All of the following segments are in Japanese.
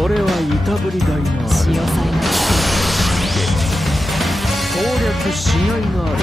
これはいたぶりがいのある攻略しがいがある。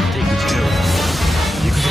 行くぞ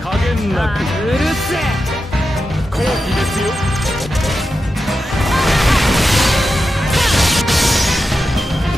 加減なくうるせえ好議ですよ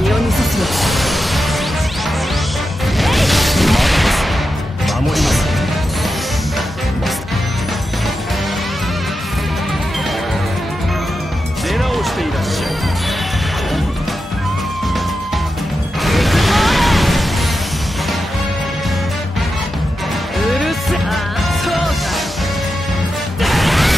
身を見さすの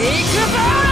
いくぞ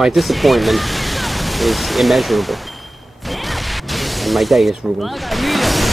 My disappointment is immeasurable. And my day is ruined.